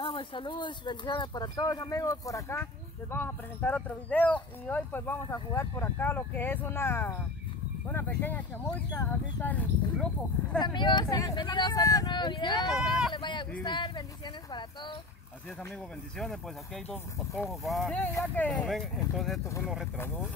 Bueno, pues saludos, bendiciones para todos amigos por acá. Les vamos a presentar otro video y hoy pues vamos a jugar por acá lo que es una, una pequeña chamusca. Así está el, el grupo. Hola amigos, bienvenidos a otro nuevo video. Espero que les vaya a gustar. Bendiciones para todos. Así es amigos, bendiciones, pues aquí hay dos patojos, va. Sí, ya Como que... ven, entonces estos son los retadores.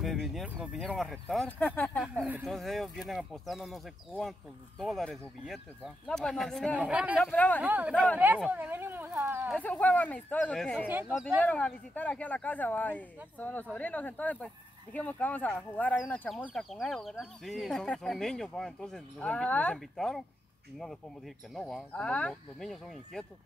Me vinieron- nos vinieron a retar. Entonces ellos vienen apostando no sé cuántos dólares o billetes, va. No, pues nos vinieron... No, no, pero, no, no, eso le venimos a... Es un juego amistoso que nos vinieron a visitar aquí a la casa, va, y son los sobrinos, entonces pues dijimos que vamos a jugar ahí una chamusca con ellos, ¿verdad? Sí, son, son niños, va. Entonces nos, nos invitaron y no les podemos decir que no, va. Como Ah. lo- los niños son inquietos,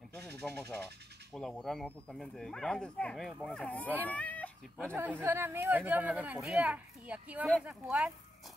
entonces vamos a colaborar nosotros también de grandes con ellos, vamos a jugar. pues, Muchas entonces, bendiciones amigos, Dios los bendiga. Y aquí vamos a jugar.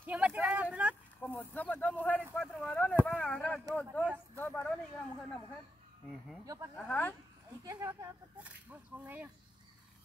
¿Quién va a tirar la pelota? Como somos dos mujeres y cuatro varones, van a agarrar dos, dos, dos varones y una mujer, una mujer. Ujú. Yo para Ajá. ¿Y quién se va a quedar por Vos con ellos.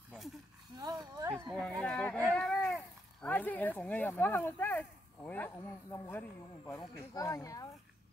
Bueno, No, que escojan ellos Ah, él- sí, él es- con ella, cojan mejor. ustedes. O ella, un- una mujer y un varón que escojan.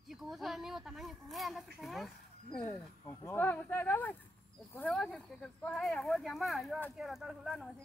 Chico, vos sos del mismo tamaño con ella, andate. Con flor. Escojan ustedes dos. Escoge vos, el que, que escoja ella, vos llamá, yo quiero estar fulano, así.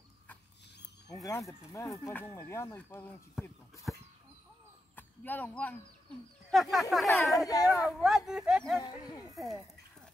Un grande primero, después un mediano y después un chiquito. Yo a don Juan. Yo?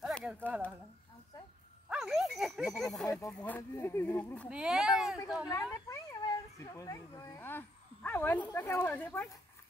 Ahora que escoja la fulana. ¿A usted? No porque no pueden dos mujeres en el mismo grupo. Bien, pues, a ver. Sí, pues. Ah, bueno, ¿qué queremos decir, pues?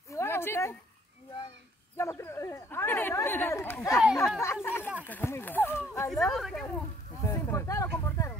Y bueno, usted. Yo eh, Ah. Sin portero, con portero.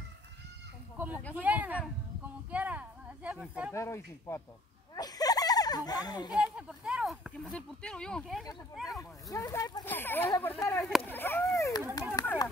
Como quieran, como quiera. Sin portero. portero y sin patas. ¿Quién es el portero? ¿Quién va a ser portero? Yo. ¿Quién es el portero? Yo soy el portero. Es el portero, dice. ¡Ay! ¿a qué te paga?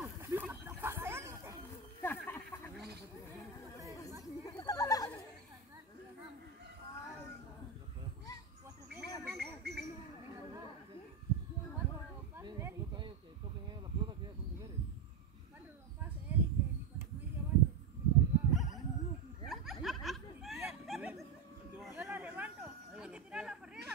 Yo la levanto. Hay que tirarla para arriba.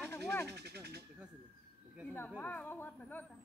Y la maga va a jugar pelota.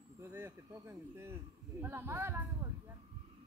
Ustedes... A la maga la van a golpear.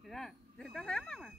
Mira, ¿estás allá, mamá?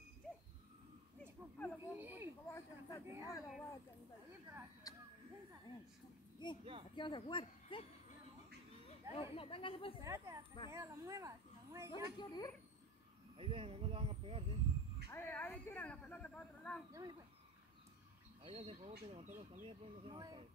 Aquí vamos a jugar. No, no, véngase pues. Espérate hasta que ella la mueva. Si la mueve ¿No ya. se quiere ir? Ahí déjenla, no le van a pegar, ¿sí? Ahí, ahí tiran la pelota para otro lado. Ahí hacen favor de levantar las camillas, pues no se van a caer.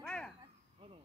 Vaya. Bueno,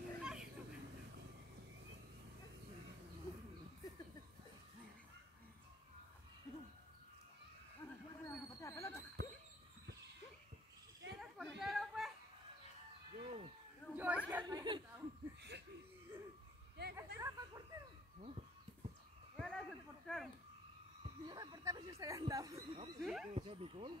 pues sí, puedo echar mi gol.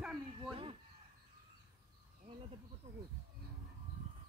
Chami, gol. Adelante, poco a poco.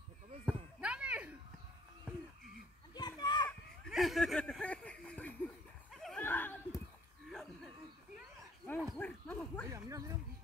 La cabeza. ¡Dame! Vamos, fuera, vamos, fuera. Mira, mira, mira.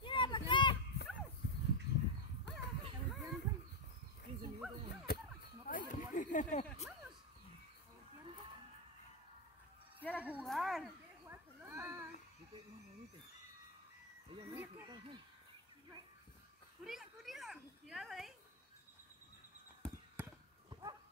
¡Tira, ¿para qué? 15 minutos. Quiere jugar. Curila, curila. Tirada ahí.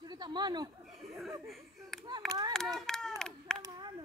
Chiquita mano. ¡Fue mano! ¡Fue mano!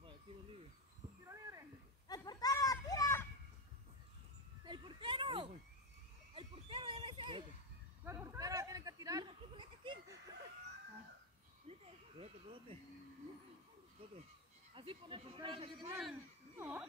Vaya, tiro libre. ¡El portero, tira! ¡El portero! ¡El portero debe ser! ¡Fue por portero tiene que tirar. Aquí, ponete aquí. Espérate, espérate. Espérate. Así por el portero tiene que tirar. No,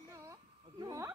No. no.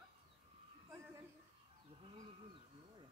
Le pongo uno, uno, no vaya.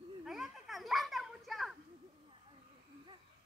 Allá te calienta, mucha.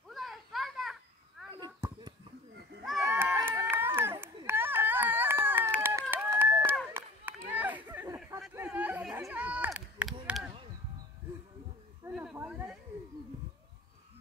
Una de espalda. Ah, no.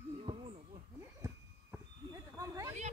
Lleva uno, pues. Vamos a ir.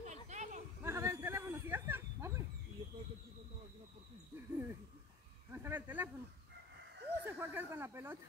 Vas a ver el teléfono, ¿sí ya está? Vamos. Y yo creo que el chico estaba aquí una portería. Vamos a ver el teléfono. Uh, se fue aquel con la pelota.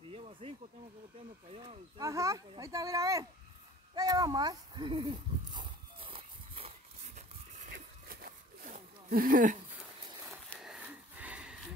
Si que botearnos para allá. Ajá, para allá. ahí está, mira, a ver. Ya lleva más.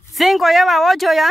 Cinco lleva ocho ya.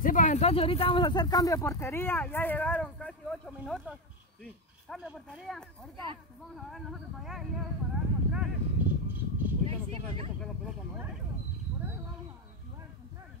Sí, pues entonces ahorita vamos a hacer cambio de portería. Ya llegaron casi ocho minutos. Sí. Cambio de portería. Ahorita vamos a ver nosotros para allá y ellos para al contrario. Ahorita nos toca que tocar la pelota, ¿no? Por eso vamos a jugar al contrario.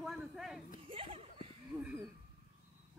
jugando ustedes.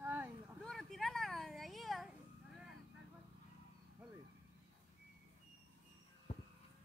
Ay, no. Duro, tirala de ahí. Dale.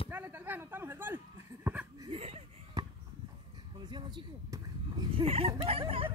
Dale, tal vez anotamos el gol. Policía, no, chico.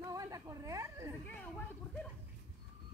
No anda a correr, ¿desde qué? ¿Juega portera?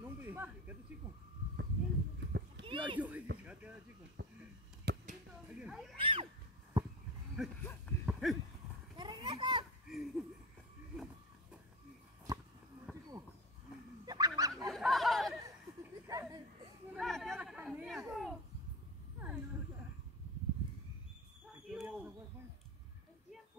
No, hombre, quédate chico. ¿Qué? Ay, yo, quédate chico. Ahí viene. ¡Te regresas!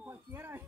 Cualquiera.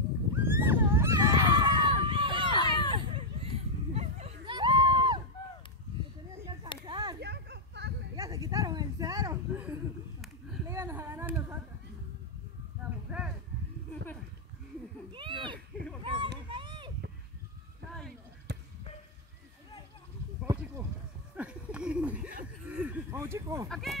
Okay.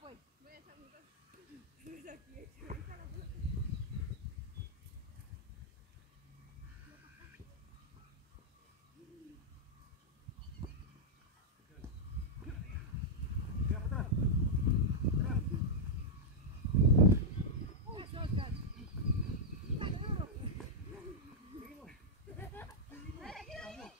mal, pues.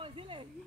Não, zile.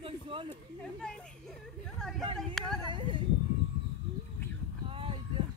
Não sono. Ai, Deus.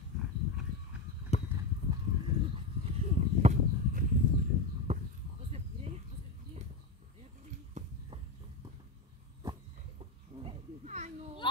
Ai, não.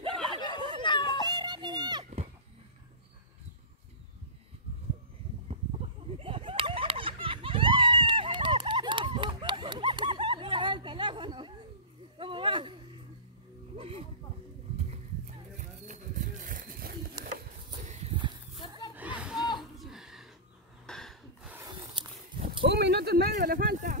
tanto en medio, le falta.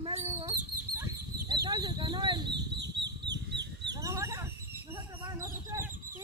Medio, digo. Entonces ganó el... Ganó nosotros. Nosotros, bueno, nosotros tres. Sí.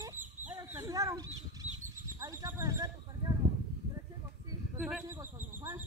Ellos perdieron. Ahí está pues el reto, perdieron. Tres chicos, sí. Los dos chicos con Don Juan.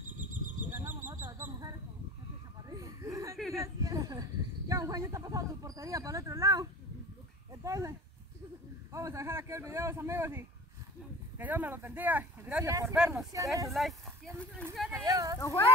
Y ganamos nosotros las dos mujeres con este chaparrito. ya, Juan ya está pasando su portería para el otro lado. Entonces, vamos a dejar aquí el video, amigos, y que Dios me los bendiga. Y gracias por vernos. Dejen su like. Don Juan.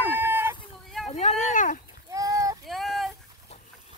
Adiós, amiga.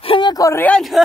Venía corriendo.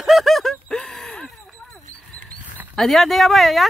Adiós, diga, vaya ya.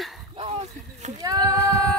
Adiós.